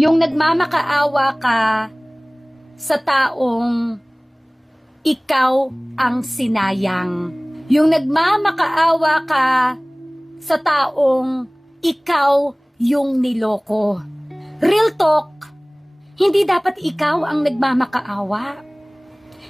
Yung nagmamakaawa ka sa taong ikaw ang sinayang. Yung nagmamakaawa ka sa taong ikaw yung niloko. Real talk, hindi dapat ikaw ang nagmamakaawa.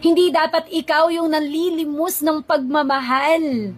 Hindi dapat ikaw yung nanlilimos ng pagmamahal.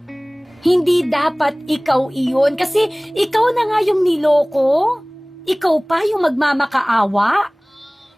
Hindi dapat ikaw iyon kasi ikaw na nga yung niloko. Ikaw pa yung magmamakaawa.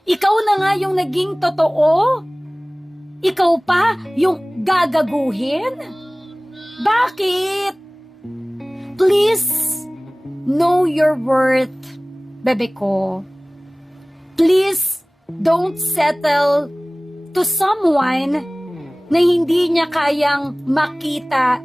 Ikaw na nga yung naging totoo. Ikaw pa yung gagaguhin. Bakit? Please know your worth, bebe ko. Please don't settle to someone na hindi niya kayang makita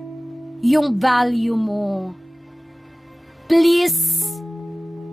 yung value mo. Please,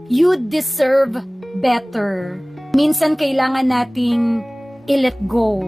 you deserve better. Minsan kailangan nating i-let go.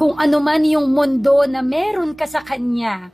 Kung ano man yung mundo na meron ka sa kanya.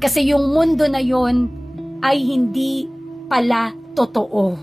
Kasi yung mundo na yon ay hindi pala totoo.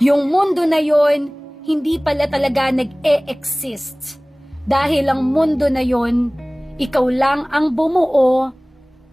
Yung mundo na yon hindi pala talaga nag-e-exist. Dahil ang mundo na yon, ikaw lang ang bumuo,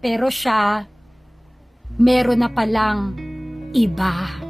pero siya, meron na palang iba.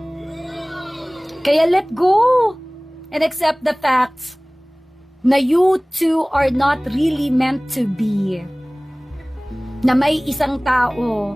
Kaya let go and accept the fact na you two are not really meant to be. Na may isang tao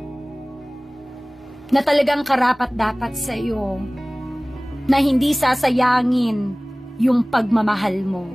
na talagang karapat dapat sa iyo na hindi sasayangin yung pagmamahal mo.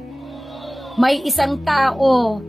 May isang tao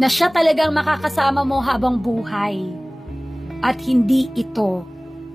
na siya talagang makakasama mo habang buhay at hindi ito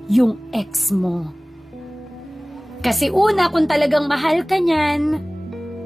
yung ex mo. Kasi una, kung talagang mahal ka niyan,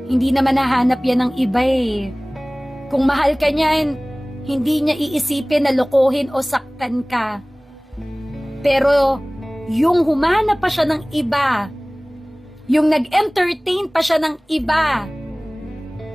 hindi naman nahanap yan ng iba eh. Kung mahal ka niyan, hindi niya iisipin na lokohin o saktan ka. Pero yung humana pa siya ng iba, yung nag-entertain pa siya ng iba,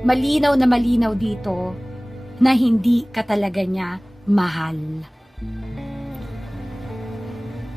malinaw na malinaw dito na hindi ka talaga niya mahal.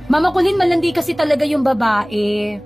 Mama Kulin, malandi kasi talaga yung babae.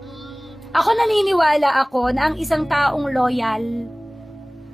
Ako naniniwala ako na ang isang taong loyal,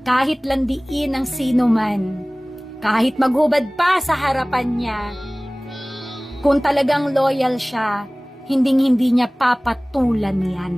kahit landiin ng sino man, kahit maghubad pa sa harapan niya, kung talagang loyal siya, hinding-hindi niya papatulan yan.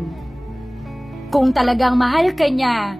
Kung talagang mahal ka niya,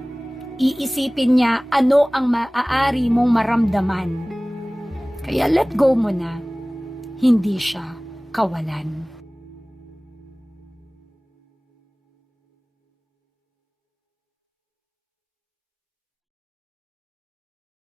iisipin niya ano ang maaari mong maramdaman. Kaya let go mo na. Hindi siya kawalan.